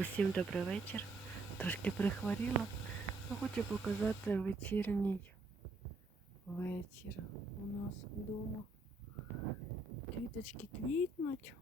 Усім добрий вечір. Трошки прихворіла. Ну, хочу показати вечірній вечір у нас вдома. Квіточки квітнуть.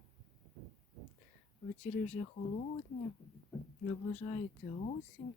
Вечори вже холодні, наближається осінь.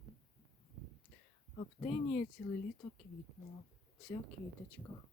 Аптенія ціле літо квітнула. Все в квіточках.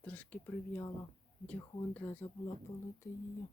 Трошки прив'яла. Діхондра забула полити її.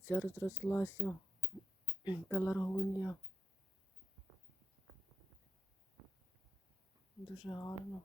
Ця розрослася пеларгонія. Дуже гарно.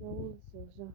На вулиці вже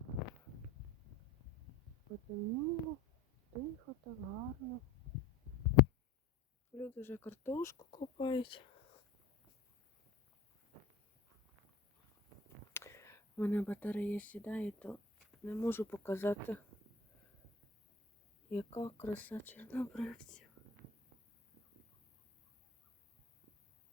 потемніло, тихо, так гарно. Люди вже картошку копають. У мене батарея сідає, то не можу показати, яка краса чорнобривців.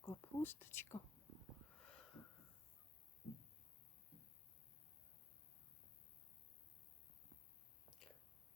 Капусточка.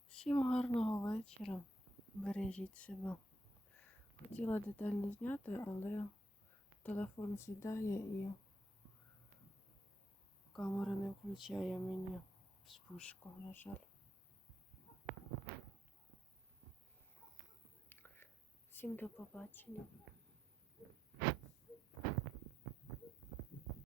Всім гарного вечора. Бережіть себе. Хотіла детально зняти, але телефон сідає і камера не включає мені вспушку, на жаль. Всім до побачення.